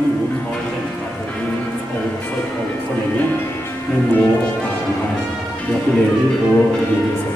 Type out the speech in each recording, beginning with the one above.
Noen har venta på den altfor, altfor lenge, men nå er den her. Gratulerer og gi dem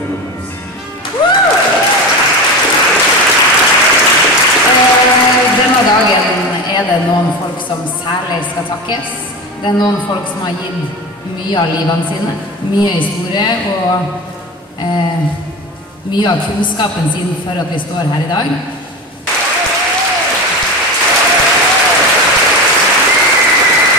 Denne dagen er det noen folk som særlig skal takkes. Det er noen folk som har gitt mye av livene sine, mye historie og eh, mye av kunnskapen sin for at vi står her i dag.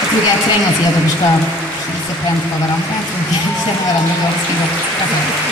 Jeg tror jeg trenger å si at dere skal hilse pent på hverandre. Jeg tror vi kjenner hverandre ganske godt.